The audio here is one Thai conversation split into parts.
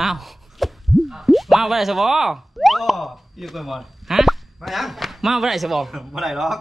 อ้าวมาบ่ได้สบอโอ้ยกไปหมดฮะมายังมาบ่ได้สบอบ่ได้หรอก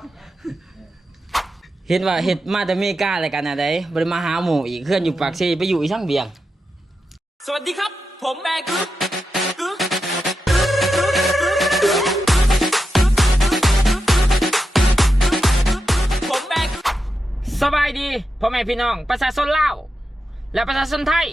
เห็นว่าเห็ดมาแต่อเมริกาอะไรกันนะได้บ่ได้มาหาหมู่อีกเคลื่อนอยู่ปากเซไปอยู่อีช่างเบียง สวัสดีครับ ผมแบกึ๊กกึ๊กผมแบกึ๊กสบายดีพ่อแม่พี่น้อง ประชาชนลาว และประชาชนไทย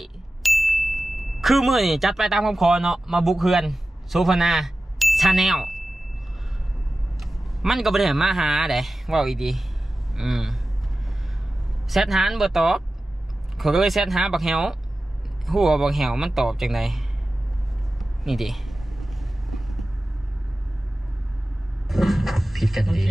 คือมือนี่จัดไปตามคำขอเนาะมาบุกเฮือนโซฟานาชาแนลมันก็บ่ได้มาหาเด้เว่าอีดีอืมแซดหานบ่ตอบเขาก็เลยแซดหาบักแหวหัวาบักแหวมันตอบจังไดนี่ดิผิดกันดี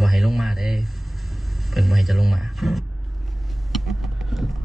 บ่ให้ลงมาได้เพิ่นบ่ให้จะลงมา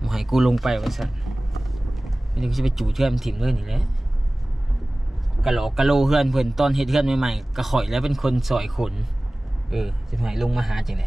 บ่ให้กูลงไปว่าซั่น ไม่ได้กูสิไปจู่เทื่อนถิ่มเลยนี่แหละกะโหลกกะโลเฮือนเพิ่อนตอนเฮ็ดเฮือนใหม่ๆกระข่อยแล้วเป็นคนสอยขน เออสิให้ลงมาหาจังได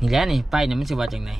นี่แหละนี่ไปเนี่ยมันสิว่าจังได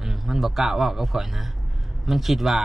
อืมมันบอกกล้าเว่ากับข่อยนะ มันคิดว่า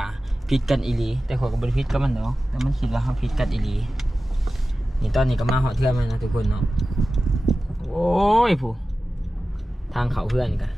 ผิดกันอีลีแต่ข่อยก็บ่ได้ผิดกับมันเนาะแต่มันคิดว่าเฮาผิดกันอีลีนี่ตอนนี้ก็มาหอเทือนมันนะทุกคนเนาะโอ้ยผู้ทางเขาเพื่อนกัน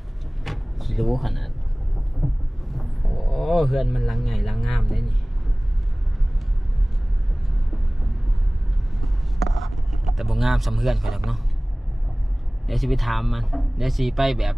ขี่รู้ขนาด เพื่อนมันลังไงลังงามได้นี่ แต่บ่งามสำเพื่อนข่อดอกเนาะ เดี๋ยวสิไปถามมัน เดี๋ยวสิไปแบบ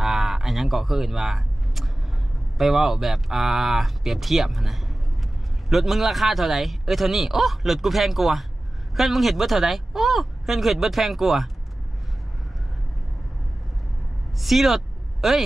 อ่า อันยังเกาะคืนว่า ไปว่าแบบ อ่า เปรียบเทียบนะรถมึงราคาเท่าไหร่เอ้ยเท่านี้ โอ้รถกูแพงกว่าเพื่อนมึงเห็ดเบิดเท่าไหร่โอ้เพื่อนเห็ดเบิดแพงกว่าสีรถเอ้ย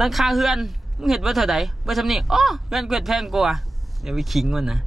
ราคาเฮือน มึงเห็ดเบิดเท่าไหร่เบิดทำนี่อ้เพื่อนเห็ดแพงกว่าเดี๋ยวไปขิงมันนะ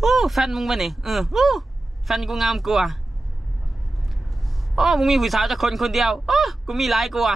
โอ้แฟนมึงปะนี่เออโอ้แฟนกูงามกว่าโอ้มึงมีผู้สาวแต่คนคนเดียวโอ้กูมีหลายกว่า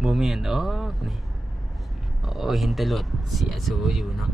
โมเมนโอ้นี่โอ้เห็นแต่รถเสียสูอยู่เนาะ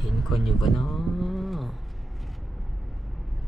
เห็นคนอยู่ปะเนาะ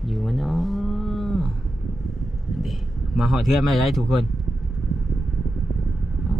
อยู่วะเนาะเดมาหอเทือนไม่ได้ทุกคนโอ้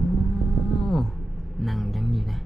นั่งยังอยู่นะ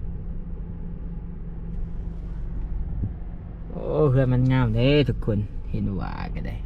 โอ้ เพื่อนมันงามเด้ทุกคนเห็นว่าก็ได้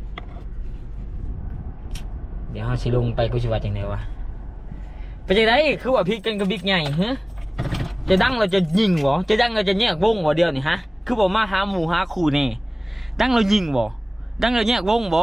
เดี๋ยวเราสิลงไปกูสิว่าจังไดวะไปจังไดคือว่าพิกกันกับบิ๊กใหญ่ฮะจะดังเราจะยิงบ่จะดังเราจะแยกวงบ่เดียวนี่ฮะ คือบอกมาหาหมูหาคู่แน่ดังเรายิงบ่ดังเราแยกวงบ่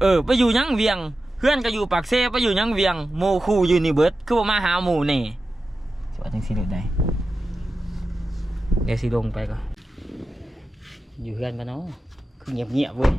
เออ ไปอยู่ยังเวียง เพื่อนก็อยู่ปากเซไปอยู่ยังเวียงหมู่คู่อยู่นี่เบิร์ดคือบอกมาหาหมู่แน่สิว่าจังสิเดือดได้เดี๋ยวสิลงไปก่อน อยู่เพื่อนกันเนาะคือเงียบเงียบๆเว้ย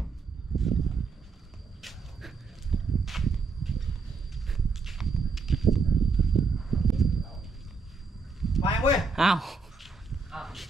มายังเว้ยอ้าว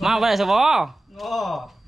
มาบ่ได้สบอโอ้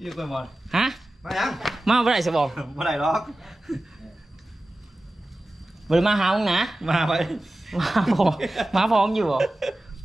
ยกไปหมดฮะมายังมาบ่ได้สบอบ่ได้หรอกบ่ได้มาหามึงนะมาไปมาพอมาพร้อมอยู่บ่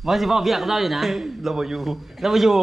บ่สิบ่เบียกกับเราอยู่นะเราบ่อยู่เราไปอยู่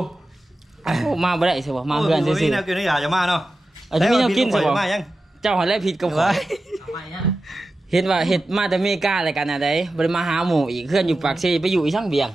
โอ้มาบ่ได้สบอมาเพื่อนโยซื่อบ่มีแนวกินนี่อยากจะมาเนาะๆเอาที่มีแนวกินสบอมายังเจ้าหันแรกผิดกับข่อยเห็นว่าเห็ดมาแต่อเมริกาอะไรกันนะได้บ่ได้มาหาหมู่อีกเคลื่อนอยู่ปากเซไปอยู่อีช่างเบียง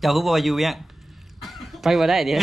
เจ้าคือบ่อยู่ยังไปบ่ได้เดี๋ยว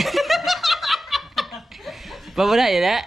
ไปบ่ได้เดี๋ยวแหละ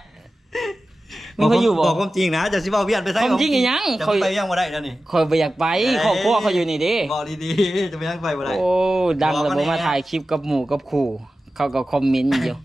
มึงเคยอยู่บ่บอกความจริงนะจะสิบ่เวียนไปใส่ความจริงอีหยังจะข่อยไปยังบ่ได้แล้วนี่คอยบ่อยากไปครอบครัวเขาอยู่นี่เดิบอกดีๆจะไปยังไปบ่ได้โอ้ดังแล้วบอกบ่มามาแน่ถ่ายคลิปกับหมู่กับขู่ เขาก็คอมเมนต์อยู่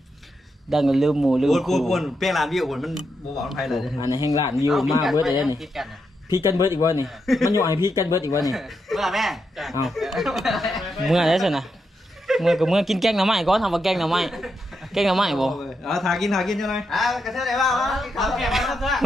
ดังแล้วลืมหมู่ลืมโอนกูขู่โอนเปียงร้านวิวโอนมันบ่บอกมันไผเลยอันนี้แห่งล้านวิวมากเบิดเลยนี่พีกันเบิดอีกวันนี่ มันอยู่ไอพีกันเบิดอีกวันนี่ เมื่อแม่เอ้าเมื่อได้สินะเมื่อก็เมื่อกินแกงหน่อไม้ก่อนทำว่าแกงหน่อไม้แกงหน่อไม้บ่เอาทากินทากินจังหน่อยอ่ากระเทยไหนบ้างวะกินข้าวแกงมาเพื่อน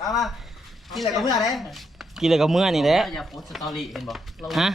มามากินอะไรกับเพื่อนเนี่ยกินเลยก็เมื่อนี่แหละอย่าโพสต์สตอรี่เห็นบอกฮะ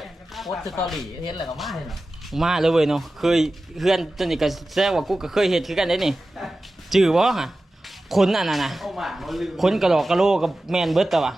โพสต์สตอรี่เห็นอะไรก็มาเห็นหรอ มาเลยเว้ยเนาะเคยเพื่อนตอนนี้ก็แซวว่ากูก็เคยเฮ็ดคือกันได้นี่จื้อบ่ฮะคนอันนั้นน่ะเข้ามาเราลืมคนกระโหลกกระโหลกับแมนเบิดแต่ว่า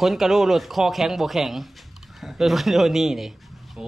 คนกระโหลรถคอแข็งบ่แข็งรถโดนนี่นี่โอ้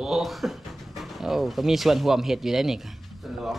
โอ้ก็มีส่วนร่วมเฮ็ดอยู่ได้นี่ก็เป็นร้อง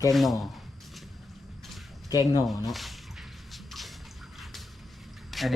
แกงหน่อแกงหน่อเนาะ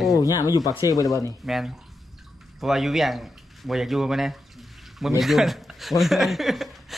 โอ้ย่ามาอยู่ปักเซบ่ได้บ่นี่แมนเพราะว่าอยู่เวียงบ่อยากอยู่มาแน่บ่ มีบ่อยู่เงินบ่มี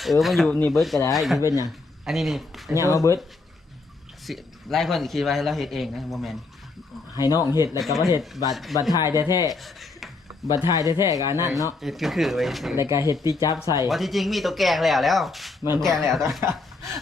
เออมันอยู่นี่เบิดก็ได้อยู่เป็นหยังอันนี้นี่เนี่ยเอามาเบิดสิหลายคนคิดว่าเราเฮ็ดเองนะโมเมนต์ให้น้องเฮ็ดแล้วก็มาเฮ็ดบัตรบัตรทายแท้ๆบัตรทายแท้ๆก็อันนั้นเนาะเฮ็ดคือคือๆไว้สิแล้วก็เฮ็ดตีจับใส่ว่าที่จริงมีตัวแกงแล้วแล้วแม่นตัวแกงแล้วตอน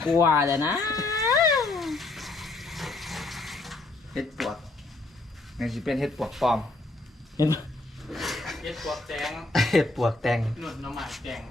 กลัวแต่นะเฮ็ดปวกนี่สิเป็นเฮ็ดปวกปลอมเห็นปะ เฮ็ดพวกแจงเฮ็ดปวกแต่งหนุนน้ำหมากแจง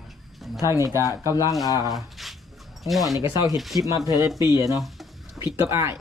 ทางนี้ก็กำลังอ่าข้างนอกนี่ก็เศร้าเฮ็ดคลิปมาเพื่อได้ปีอะเนาะผิดกับอ้าย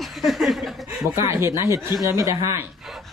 บ่กล้าเฮ็ดนะเฮ็ดคลิปแล้วมีแต่ให้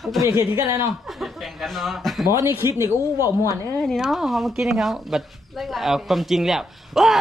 กูก็ไม่อยากเฮ็ดที่กันแล้วเนาะแข่งกันเนาะบอสในคลิปนี่ก็อู้บอกม่วนเอ้ยนี่เนาะเขามากินให้เขาบัดเอาความจริงแล้วว้า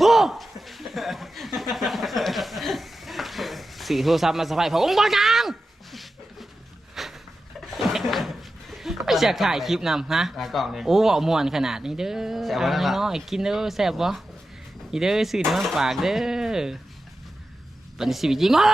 โอ้สื่อโทรศัพท์มาสะพายผมองค์กรกลาง ไม่อยากถ่ายคลิปนำฮะ หน้ากล่องนี่ โอ้บอกม่วนขนาดนี้เด้อแซ่บเอาบ่ล่ะ น้อยๆกินเด้อแซ่บบ่นี่เด้อสื่อมาฝากเด้อเป็นชีวิตจริงโอ้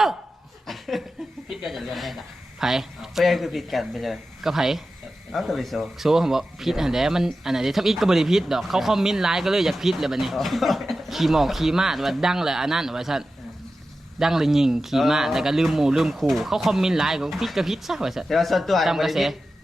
พิษก็จะเรียนให้กันไผเพื่อนคือผิดกันไปเลยก็ไผเอาตัวไปโซโซ่เขาบอกพิษอันใดมันอันไหนทับอิดก็บริพิษดอกเขาคอมเมนต์ไลน์ก็เลยอยากพิษเลยบัดนี้ ขี่หมอกขี่มาดว่าดังเลยอันนั้นว่าซั่นดังเลยยิงขี่มาดแต่ก็ลืมหมู่ลืมขู่เขาคอมเมนต์ไลน์ก็พิษก็พิษซะว่าซั่นแต่ว่าส่วนตัวตามกระแส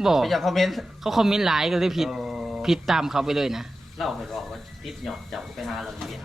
บอกไปจากคอมเมนต์เขาคอมเมนต์ไลน์ก็เลยผิดโอ้ผิดตามเขาไปเลยนะ เล่าไปบอกว่าพิษหยอกเจ้าไปหาเราดีเวียน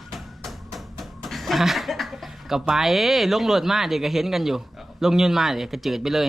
ก็ไปลงรถมาเดี๋ยวก็เห็นกันอยู่ ลงยืนมาเดี๋ยวก็เจิดไปเลย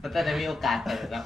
มันจะได้มีโอกาสเปิดแล้ว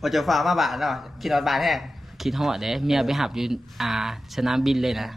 พอจะฟ้ามาบานเนาะคิดนอนบานแห้งคิดฮอดเด้เมียไปหับอยู่อ่าสนามบินเลยนะ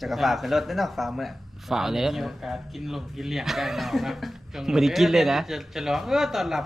จะกับฟ้าขึ้นรถได้เนาะฟ้าเมื่อ ฝ่าวเลยมีโอกาสกินหลงกินเหลี่ยงได้เนาะครับจงไม่ได้กินเลยนะ จะจะร้องเออตอนหลับ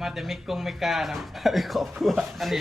มาแต่ไม่กงไม่กล้านะไปขอบครัวอันนี้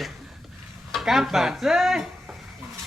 กล้าบาดเซ้ย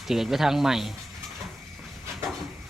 เจิดไปทางใหม่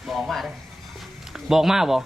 บอกมาได้บอกมาบ่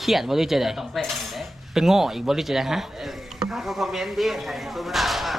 เครียดบ่หรือจะได้ต้องแปะหน่อยได้ไปง้ออีกบ่หรือจะได้ฮะ ถ้าเขาคอมเมนต์ดิใครตัวมันด่าว่า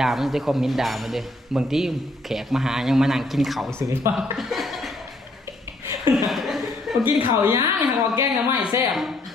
ด่ามันจะคอมเมนต์ด่ามันเลยบางทีแขกมาหายังมานั่งกินข้าวซื้อป่ะมากินข้าวยังเนี่ยเขาแกงกันไม่แซ่บ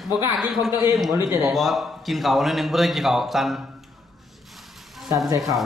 บ่กล้ากินของตัวเองบ่รือจะบได้อกว่ากินเขาหนิดนึงเพื่อนกินเขาสันสันใส่ข้าว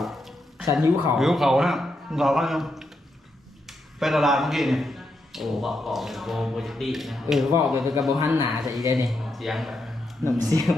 สันหิวข้าวหิวเขาฮะเราบ้างยังไปตลาดเมื่อกี้เนี่ยโอ้บอกบอกโบโบจิตี้นะเออบอกไปเป็นกระบอกหันหนาจะอีได้นี่เสียงแบบหนุ่มเสียว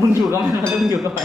มึงอยู่กับมันมามึงอยู่กับไป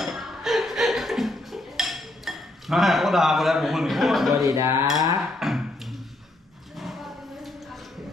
มาเขาด่าไปแล้วผมคนหนึ่งบ่ดีดา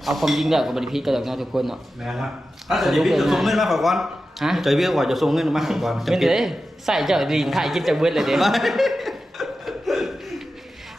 เอาความจริงแล้วกับบริพิษกันแล้วเนาะทุกคนเนาะ แม่ครับถ้าเกิดจะพี่จะส่งเงินมาขอก่อนฮะ ใจพี่ก่อนจะส่งเงินมาขอก่อนเป็นเลยใส่เจ้าลีนไผ่กินจะเบิดเลยเด้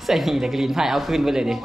ใส่นี่แล้วก็ลีนไผ่เอาคืนไปเลยเด้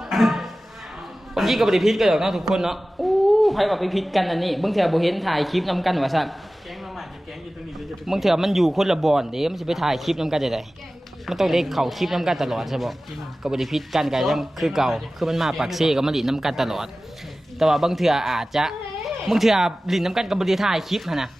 ความจริงกับบริพิษกันแล้วเนาะทุกคนเนาะอู้ไผ่ว่าไปพิษกันอันนี้บางเทื่อบ่เห็นถ่ายคลิปนํกันว่าซั่นแกงมาใหม่จะแกงอยู่ตรงนี้หรือจะไปบางเทื่อมันอยู่คนละบอนเด้มันสิไปถ่ายคลิปนํกันได้ไดมันต้องได้เข้าคลิปนํกันตลอดใช่บ่กินก็บริพิษกันกันยังคือเก่า คือมันมาปากเซ่กับมาหลินน้ำกันตลอด แต่ว่าบางเทื่ออาจจะบางเทื่อหลินน้ำกันกับบริถ่ายคลิปหั้นนะ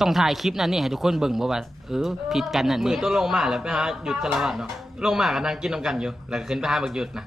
ต้องถ่ายคลิปนั่นนี่ให้ทุกคนเบิ่งบ่ว่าเออผิดกันนั่นมือนี่ตัวลงมาแล้วไปหาหยุดจรวัตเนาะลงมากันนั่งกินน้ำกันอยู่แล้วก็ขึ้นไปหาบักหยุดนะ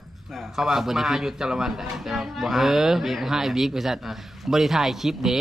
เขาว่ามาหาหยุดจรวัตแต่แต่ว่าบ่หาเออบิ๊กให้บิ๊กไปซะอะบริถ่ายคลิปเด้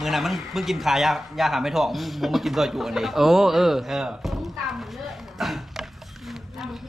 มือนั้นมันเพิ่งกินขายายาหาไม่ท้องมึงมากินซอยจุอันนี้โอ้เออเออ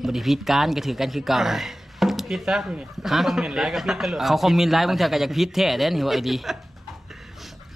บริพิษกันก็ถือกันคือเก่า พิซซ่าทีนี่ฮะ คอมเมนต์ไลค์กับพิซไปเลยเขาคอมเมนต์ไลฟ์บางเทื่อก็อยากพิษแท้เด้นี่ว่าไอ้ดี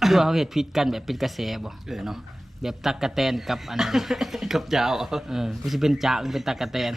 ดูว่าเขาเฮ็ดพิษกันแบบเป็นกระแสบ่เออเนาะแบบตักกะแตนกับอันนั้นกับเจ้าเออกูสิเป็นจ่ามึงเป็นตักกะแตน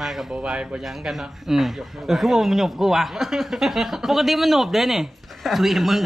มากับโบวายโบยั้งกันเนาะอืมยกมือเออคือว่ามันหนบกูวะ ปกติมันหนบเด้นี่ทุยมึง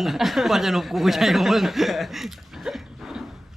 ก่อนจะหนุกกูใช่ของมึง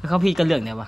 เขาพี่กันเรื่องไหนวะ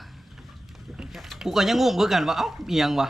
กูก็ยังงงคือกันว่าเอ้าเอียงวะ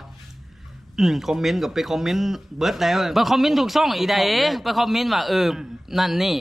อืมคอมเมนต์กับไปคอมเมนต์เบิร์ดแล้ว ไปคอมเมนต์ถูกซ่องอีใดเอ๊ะไปคอมเมนต์ว่าเออนั่นนี่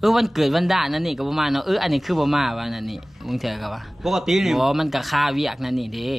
เออวันเกิดวันด่านนั่นนี่ก็ประมาณเนาะเอออันนี้คือประมาณว่านั่นนี่มึงเถอะกับว่าปกตินี่บ่มันกับค่าเวียกนั่นนี่เด้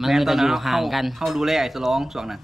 มันแม่มันตก็อนอนั้นยู่ห่างกัน เข้าดูแลไอ้สลองช่วงนั้น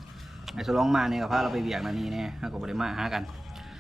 ไอ้สลองมาเนี่ยกับพาเราไปเบียกนั่นนี่แน่ถ้าก็บ่ได้มาหากัน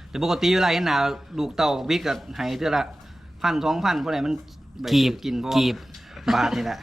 แต่ปกติเวลาเห็นหน้าลูกเต่าบิ๊กกับไห้เท่าละพันสองพันเพราะอะไรมันใกีบกินเพราะกีบ บาทนี่แหละ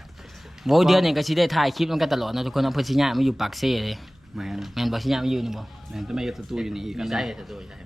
โวเดือนนี่ก็สิได้ถ่ายคลิปมันกันตลอดเนาะทุกคนเอาเพิ่นสิย่ามาอยู่ปากเซ่เลยแมนแม่นบ่สิย่ามาอยู่นี่บ่แมนจะไม่ยศัตรูอยู่นี่อีกมีกันได้แต่ตัวใช่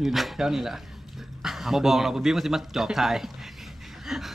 อยู่แถวนี้แหละบ่บอกเราบ่บิ๊กมันสิมาจอบทาย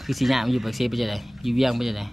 คือสิย่ามาอยู่ปากเซ่ไปจังไดอยู่เวียงไปจังได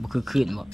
บ่คือคืนบ่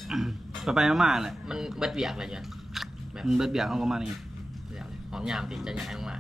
ไปไปๆมาๆแหละมันเบิดเวียกอะไรอย่างแบบมันเบิดเบียกเขาก็มานี่เดี๋ยวเลยหอมยามที่จะย้ายลงมา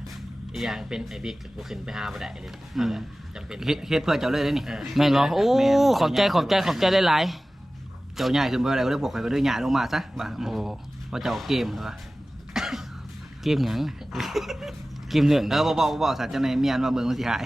อีกอย่างเป็นไอ้บิ๊กกับบุขึ้นไปหาบ่ได้เลยอืมจำเป็นเฮ็ดเฮ็ดเพื่อเจ้าเลยได้นี่ เออแม่นบ่โอ้แม่นขอบใจขอบใจขอบใจหลาย เจ้าใหญ่ขึ้นไปอะไรก็ได้บอกใครก็ได้หยาลงมาซะว่าๆโอ้เพราะเจ้าเกมเหรอวะเกมหยังเกมเรื่องเออบ่บอกบ่บอกสัตว์เจ้าในเมียนมาเบิ่งมันสิหาย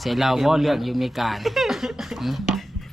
เสร็จเราบ่เรื่องอยู่อเมริกานี่หึ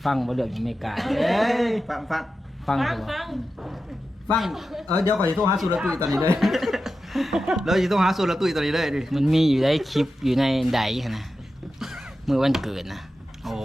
ฟังบ่เรื่องอยู่อเมริกา เอ้ยฟังฟังฟังฟัเถงอะบ่ฟังฟังเออเดี๋ยวขอจะโทรหาสุรตุยตอนนี้เลยเราจะโทรหาสุรตุยตอนนี้เลยดิมันมีอยู่ได้คลิปอยู่ในใดหั่นนะมื้อวันเกิดนะ โอ้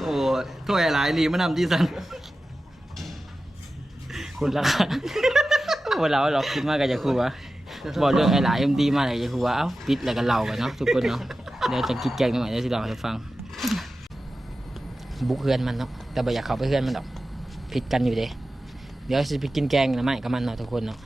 โหโอ้โถ้วยหลายลีมานำที่สันคุณละกันว่าเราเราคิดมากกับจะครูวะบอกเรื่องไอ้หลายเอ็มดีมาเลยจะครูวะเอ้าปิดแล้วก็เล่ากันเนาะทุกคนเนาะเดี๋ยวจะคิดแกงกันใหม่เดี๋ยวสิเล่าให้ฟัง บุกเฮือนมันเนาะแต่บ่อยากเข้าไปเฮือนมันดอกผิดกันอยู่เด้เดี๋ยวสิไปกินแกงหน่อไม้กับมันเนาะทุกคนเนาะ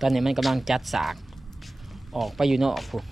ตอนนี้มันกำลังจัดสาก ออกไปอยู่นอกพุ่น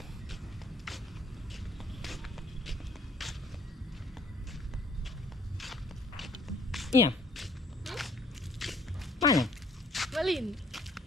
เอี่ยมาเนี่ยมะลิน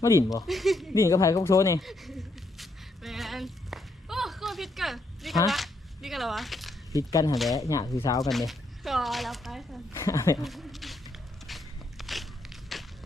มาดินบ่ดินกับไผกับโชนี่ แมนโอ้ก็พิดกันดีกันฮะ ละดีกันแล้ววะผิดกันหาแหละหยาคือสาวกันเด้ก็แล้วไปค่ะ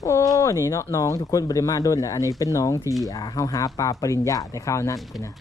โอ้นี่เนาะน้องทุกคนบริมาโดนแหละอันนี้เป็นน้องที่อ่าเฮาหาปลาปริญญาแต่คราวนั้นคุณนะ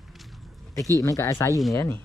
ตะกี้มันก็อาศัยอยู่เนี่ยนี่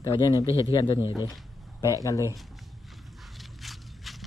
แต่ว่าเดี๋ยวนี้ไปเห็ดเทือนตัวนี้เลยแปะกันเลย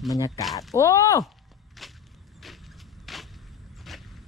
บรรยากาศ โอ้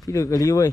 พี่ดึกกะลีเว้ย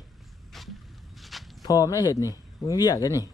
พร้อมได้เห็ดนี่ไม่เบียกกันนี่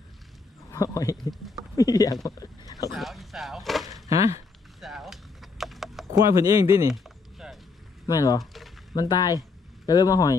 โอ้ยไม่เบียกสาวอีสาวฮะอีสาวควายเพิ่นเองตินี่ใช่แม่นเหรอ มันตายก็เลยมาหอย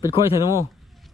เป็นควายธนู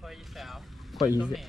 คอยอีสาวควายอีตัวสแม่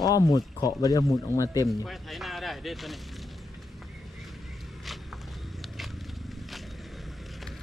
อ้อหมุดเขาะไปเดี๋ยวหมุดออกมาเต็มอยู่คอยไถนาได้เด้ตัวนี้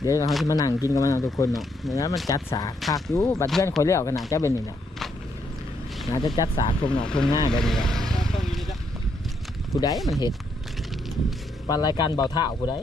เดี๋ยวเราจะมานั่งกินกันมานั่งทุกคนเนาะเมื่อนั้นมันจัดสากคักอยู่บัดเพื่อนคอยเลี้ยวกันน่าจะเป็นนี่แหละน่าจะจัดสากทงหนอกทงหน้าแบบนี้แหละเอาตรงนี้จ้ะผู้ใดมันเห็ดปันรายการเบาเท่าผู้ใด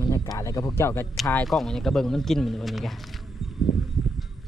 บรรยากาศอะไรกับพวกเจ้าก็ทายกล้องอันนี้ก็เบิ่งมันกินเหมือนวันนี้กัน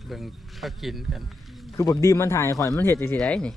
เบิ่งเขากินกัน คือบักดีมันถ่ายข่อยมันเห็ดจังสิได้นี่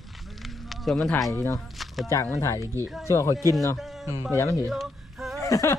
ส่วนมันถ่ายดีเนาะข่อยจ้างมันถ่ายตะกี้ส่วนข่อยกินเนาะอืม ไม่อยากมันเห็น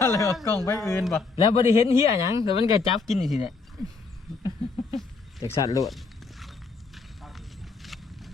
อะไรวะกล้องไปอื่นบ่แล้วบ่ได้เห็นเฮียหยังแต่มันก็จับกินอยู่ทีแหละจากสัตว์โลด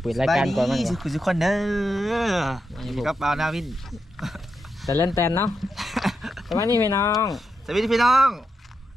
เปิดรายการก่อนมันสุก่อนขุสุคนเด้ออันนี้ผมกับปาวนาวินแต่เล่นแตนเนาะประมาณนี้พี่น้องสวัสดีพี่น้อง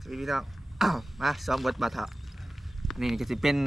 สวัสดีพี่น้องอ้าวมาซ้อมบทบาทเถอะนี่ก็สิเป็น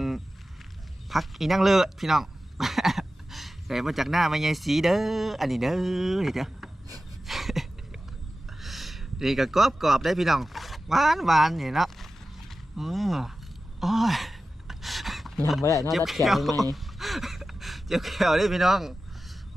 พักอีนั่งเลิศพี่น้องใส่มาจากหน้ามาใหญ่สีเด้ออันนี้เด้อนี่เด้อ นี่ก็กรอบกรอบๆได้พี่น้องหวานหวานนี่เนาะอืมโอ้ยยังไม่ได้เนาะเจ็บตัดแขนแขวไม่ไหมเจ็บแขวได้พี่น้อง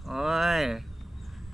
โอ้ย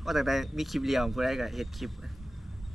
ว่าแต่แต่มีคลิปเดียวผู้ใดก็เฮ็ดคลิป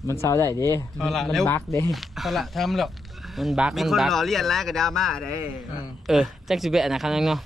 มันเศร้าได้เดิมันบักเด้เอาละทำแล้วมันบักมีมันคนบักรอเรียนแล้วก็ดราม่าได้อืมเออจักสิเบะนะครับน้องเนาะ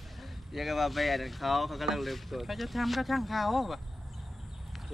เรียกว่าไปอันนั้นเขาเขากำลังเริ่มต้นเขาจะทำก็ช่างเขาว่ะ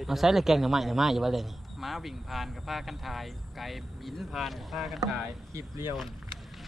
เอาใส่เลยแกงหน่อไม้หน่อไม้อยู่บ้านเลยนี่ ม้าวิ่งผ่านกับผ้ากันถ่าย ไก่บินผ่านกับผ้ากันถ่ายคลิปเลี้ยวน่ะ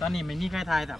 ตอนนี้ไม่มีใครถ่ายแต่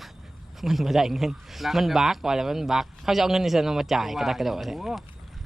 มันบ่ได้เงินมันบักว่าแล้วมันบักเขาจะเอาเงินในเซ็นเอามาจ่ายกระดกกระโดดโอ้โห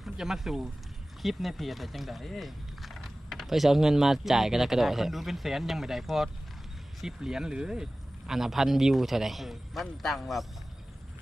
มันจะมาสู่คลิปในเพจได้จังไดเพื่อจะเอาเงินมาจ่ายกระดกกระโดดคนดูเป็นแสนยังไม่ได้พอสิบเหรียญหรืออันละพันวิวเท่าไหร่เออมันตังแบบ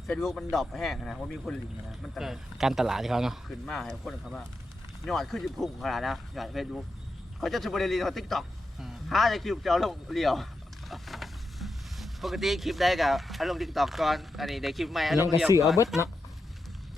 เฟซบุ๊กมันดรอปแห้งนะว่ามีคนลิงก์นะมันตังใช่การตลาดที่เขาเนาะขึ้นมากให้คนเขาว่ายอดขึ้นจะพุ่งขนาดนะยอดเฟซบุ๊ก เขาจะชูบริลีเขาติ๊กต็อกอืมห้าจะคลิปจะเอาลงเรียว ปกติคลิปได้กับเอาลงติ๊กต็อกก่อน อันนี้ได้คลิปใหม่เอาลยังงก็เรียวซื้อเอาก่เบิอนดเนาะ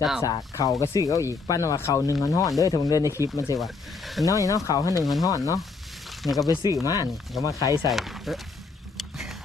จัดอ้าวสากเขาก็ซื้อเอาอีกปั้นว่าเขาหนึ่งห่อนๆเด้อถ้ามึงเดินในคลิปมันสิว่าน้อยเนาะเขาให้หนึ่งห่อนๆเนาะนี่ก็ไปซื้อมานี่ก็มาขายใส่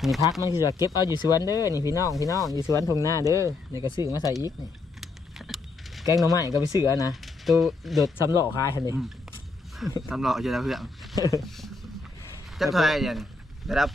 นี่พักมันคือว่าเก็บเอาอยู่สวนเด้อนี่พี่น้องพี่น้องอยู่สวนทงหน้าเด้อนี่ก็ซื้อมาใส่อีกนี่แกงหน่อไม้ก็ไปซื้อเอานะตัวโดดสำหล่อขายคันนี้ ทำหล่ออยู่แล้วเพื่อนจักเท่าไหรเนี่ยระดับ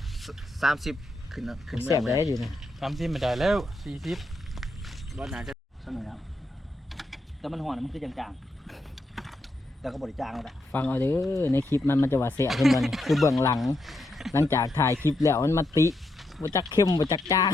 สามสิบขึ้นเนอะขึ้นเสียบได้อยู่นะสามสิบไม่ได้แล้วสี่สิบบอสนาจะเสมอแล้วแต่มันห่อนมันคือจางแต่ก็บริจาคเลยแหละฟังเอาเด้อในคลิปมันมันจะว่าเสียขึ้นมานี่คือเบื้องหลัง หลังจากถ่ายคลิปแล้วมันมาติบ่จักเข้มบ่จักจ้าง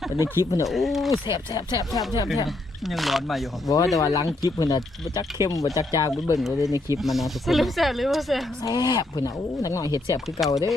แต่ในคลิปมันน่ะโอ้แซ่บแซ่บแซ่บแซ่บแซ่บแซ่บยังร้อนมาอยู่บ่แต่ว่าหลังคลิปเพิ่นน่ะบ่จักเข้มบ่จักจ้างไปเบิ่งเลยในคลิปมันนะทุกคสนรุปแซ่บหรือว่าแซ่บแซ่บเพิ่นน่ะโอ้นักน้อยเฮ็ดแซ่บคือเก่าเด้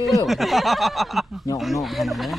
อย่องน้องขนาดนั้น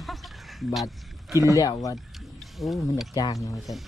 บาดกินแล้วว่าโอ้มันอยากจ้างเนาะว่าซั่น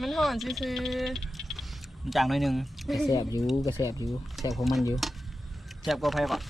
มันห่อนซื่อจางหน่อยหนึงก็แซ่บอยู่ก็แซ่บอยู่แซ่บของมันอยู่แจ็บก็ไพ่ก่อน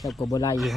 แซ่บกว่าบ่ได้อยู่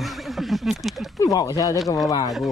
กูบอกใช่แล้วก็บ่ว่ากู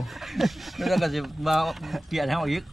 แล้วก็จะมาเกลียดให้เอาอีก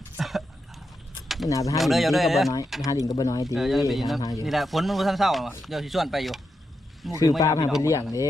ไม่น่าไปหาเอาเลยดินเอาเลยกับบ่น้อยไปหาดินกับบ่น้อยตีเดี๋ยวจะไปยินนะหาอยู่นี่แหละฝนมันบ่ทันเศร้าหรอกเดี๋ยวสิชวนไปอยู่คือปลาให้เพิ่นเลี้ยงเด้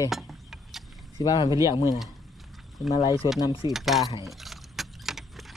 สิปลาให้เพิ่นเลี้ยงมื้อน่ะเพิ่นมาไล่สดน้ำสืบปลาให้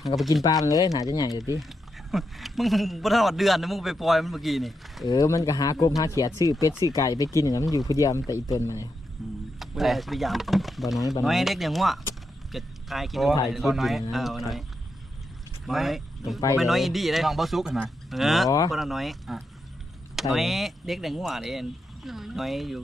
มันก็ไปกินปลามันเลยน่าจะใหญ่อยู่ติมึงบ่ทันหอดเดือนนะมึงไปปล่อยมันเมื่อกี้นี่เออมันก็หากบหาเขียดซื้อเป็ดซื้อไก่ไปกินนี่นะมันอยู่ผู้เดียวมันแต่อีตนมาเนี่ย เวลาพยายามบ่น้อยบ่น้น้ออยยเด็กอย่างว่าจะทายกินโอ้ถ่ายคลิปน้อยอยู่นะเออน้อยน้อยต้องไปไปน้อยเลยอินดี้เลยน้องบ่ซุกเห็นไหมเออคนละน้อยใส่น้อยเด็กแดงงัวเลยๆหน่อยน้อยอยู่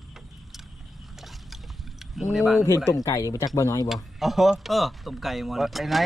โอ้เพลงต้มไก่เดี๋ยวบ่จักบ่น้อยบ่โอ้โหเออต้มไก่มันไอ้นาย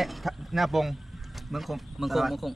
หน้าปงเมืองคมมันคงมันคง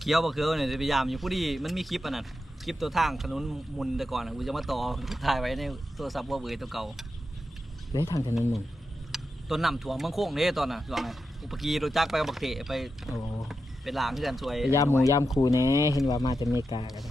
เคี้ยวบ่เคี้ยวเนี่ยจะพยายามอยู่ผู้ดีมันมีคลิปอันนั้น คลิปตัวทางถนนมุนแต่ก่อนอะกูจะมาต่อถ่ายไว้ในโทรศัพท์ว่าเบยตัวเก่าเลยทางถนนมึงต้นน้ำถ่วงมังคงเนี่ยตอนน่ะช่วงนั้นอุปกีรถจักรไปกับบักเตะไปโอ้ไปล้างเพื่อนช่วยไปยามหมูยามคูแหน่เห็นว่ามาจากอเมริกากัน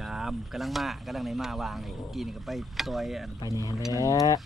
ยามกำลังมากำลังในมาวางไอ้กินก็ไปซอยอันไปแน่แหล้ว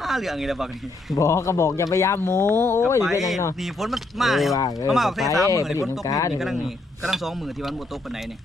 ห้าเหลืองอีกแล้วบักนี่บอกก็บอกอย่าไปยามหมูโอ้ยก็ไปเป็นไงเนาะนี่ฝนมันมาเออเนี่ยว่าเออมามาใส่สามมือไปนี่ฝนตกไปนี่ไปกำลังนี่กำลังสองมือที่วันบ่ตกปานไหนนี่นั่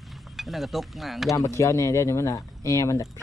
นนะก็ตกมากยามบักเขียวเนี่ยเดี๋ยวนี้มันอะแอร์มันดักเพ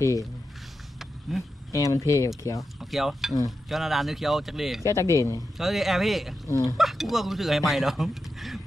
หืมแอร์มันเพบักเขียวเอาเขียวอืมเขียวนาดานหรือเขียวจักเล่เขียวจักเด่นนี่เขียวแอร์พี่อืมกูว่ากูซื้อให้ใหม่แล้ว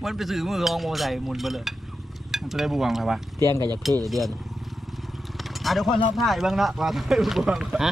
มันไปซื้อมือรองมาใส่หมุนไปเลยมันจะได้บวงครับวะเตียงกับจากเพเดือนอะเดี๋ยวคนรอบถ่ายเบ้างเนาะว่าจะได้บวงฮะ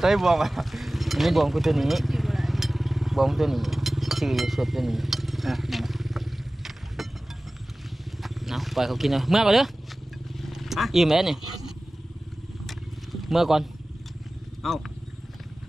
จะได้บวงวะอันนี้บวงกูตัวนี้บวงตัวนี้ชื่อสดตัวนี้อะ เนาะปล่อยเขากินเลยเมื่อก่อนเด้ออิ่มแล้วนี่เมื่อก่อน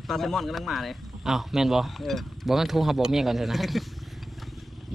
ปลาแซลมอนกำลังมาเลยอ้าวแม่นบ่เออบอกกันโทรหาบอกเมียก่อนเถอะนะ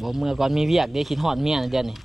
บอกเมื่อก่อนมีเวียกเดี๋ยวคิดฮอดเมียนะเดือนนี้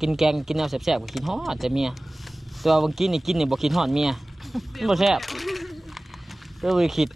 กินแกงกินแนวแซ่บๆก็คิดฮอดแต่เมียแตัวาบางกินนี่กินนี่บ่คิดฮอดเมียมันบ่แซ่บก็เลยคิด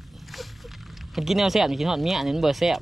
คันกินแนวแซ่บนี่คิดฮอดเมียอันนี้มันบ่แซ่บ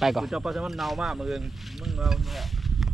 ไปก่อนกูจะปลาแซลมอนเน่ามากมือมึงเอาเนี่ย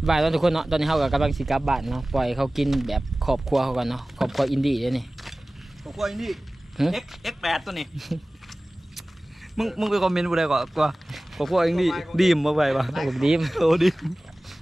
บายตอนทุกคนเนาะตอนนี้เขากับกำลังสิกลับบ้านเนาะปล่อยเขากินแบบครอบครัวเขากันเนาะครอบครัวอินดี้เด้วนี่ ผมกลัวอินดี้หึ X X แปดตัวนี้ มึงมึงไปคอมเมนต์กูได้ก่อนกว่าผมกลัวอินดี้ดีมมาไปปะโอ้ดีมโอ้ดี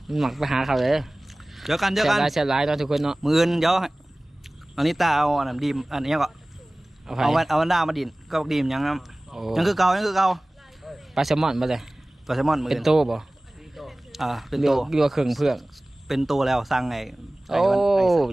มันหมักไปหาเขาเลยเดี๋ยวกันเดี๋แซ่ยวบกันหลายแซ่บหลายเนาะทุกคนเนาะมือนเดี๋ยวอันนี้ตาเอาอันนั้นดีมอันนี้ก็เอาไปเอาวันเอาวันด้ามาดินก็บอกดีมยังนะโอ้ยังคือเก่ายังคือเก่าปลาแซลมอนมาเลย ปลาแซลมอนมืเป็นอโตบ่อ่าเป็นเรีโตยกเรียกว่าเครื่องเพื่องเป็นโตแล้วสั่งไงโอ้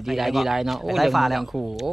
ดีไรดีไรเนาะโอ้ไอ้เรื่องฟ้ามือแล้เรื่วองคู่โอ้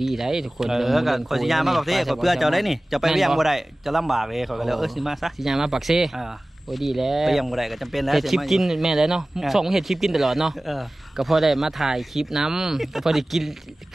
ดีไรทุกคนเอเรื่อมืก็เรื่องขอสิยามาบอกที่เพื่อเจ้าได้นี่จะไปเลี้ยงบ่ได้จะลำบากเลยเขาก็เลยเออสิมาซะสิยามาปักเซ่อ่าโอ้ดีแล้ไปวเลี้ยงบ่ได้ก็จำเป็นแล้วเห็ดคลิปกินแม่แล้วเนาะอ่าส่งเห็ดคลิปกินตลอดเนาะเออก็พอได้มาถ่ายคลิปน้ำก็พอได้กิน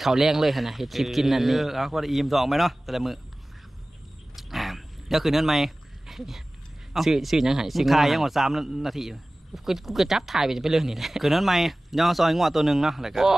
ข้าวแรงเลยหั่นนะเห็ดคลิปกินนั่นนี่เออเอาพอได้อิ่มสองไหมเนาะแต่ละมื้ออ่าเดี๋ยวคืนนั้นไหมเอ้า ชื่อชื่อหยังไงมึชื่งอถ่ายงยังหมดสามนาทีกูกูก็จับถ่ายไปจะไปเรื่องนี่แหละคืนนั้นไหมย่อซอยงวดตัวหนึ่งเนาะแล้วก็โอ้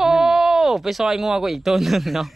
ไปซอยงัวกูอีกตัวหนึงเนาะ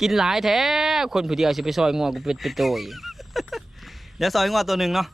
กินหลายแท้คนผู้เดียวสิไปซอยงัวกูเป็นเป็นตัวอีกเดี๋ยวซอยงวดตัวหนึ่งเนาะ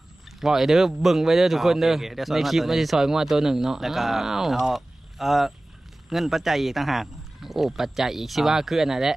บอกไอ้เด้อเบิ่งไว้เด้อทุกคนเด้อโอเคโอเคเดี๋ยวซอยในงัวคลิปตัวหนึ่มันงสิซอยงัวตัวหนึ่งเนาะแล้วก็อ้าวเอาเออเงินปัจจัยอีกต่างหากโอ้ปัจจัยอีกสิว่าคืออันนั้นแหละ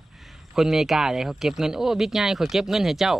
คนอเมริกาเนี่ยเขาเก็บเงินโอ้บิ๊กใหญ่เขาเก็บเงินให้เจ้า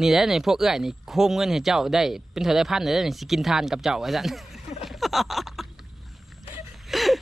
นี่แหละในพวกเอื้อยนี่โคมเงินให้เจ้าได้เป็นเท่าไรพันเลยนี่สิกินทานกับเจ้าไอ้สัน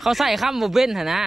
เขาใส่คำบ่เป็นหนนะ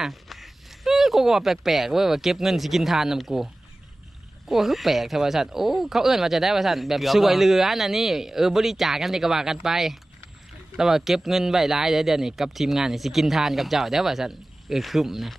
อื้อกูก็ว่าแปลกๆเว้ยว่าเก็บเงินสิกินทานนำกูกูว่าคือแปลกเทว่าสันโอ้เขาเอื้อนว่าจะได้ว่าสันแบบสวยเหลือนั่นนี่เออบริจาคกันนี่ก็ว่ากันไปแต่ว่าเก็บเงินไว้หลายเดี๋ยวเดี๋ยวนี้กับทีมงานนี่สิกินทานกับเจ้าเดี๋ยวว่าสันเออคุ้มนะ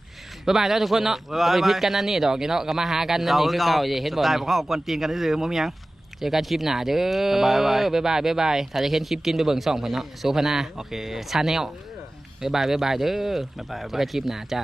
บ๊ายบายแล้วทุกคนเนาะก็ไปพิดกันนั่นนี่ดอกนี่เนาะก็มาหากันนั่นนี่คือเก่าอย่าเห็นบ่สไตล์นี่พวกเขากวนตีนกันซื้อๆมั้มีหยังเจอกันคลิปหน้าเด้อบ๊ายบายบ๊ายบายบ๊ายบายถ้าจะเห็นคลิปกินไปเบิ่งส่องเพิ่นเนาะโซพนาโอเคชาแนลบ๊ายบายบ๊ายบายเด้อบ๊ายบายเจอกันคลิปหน้าจ้า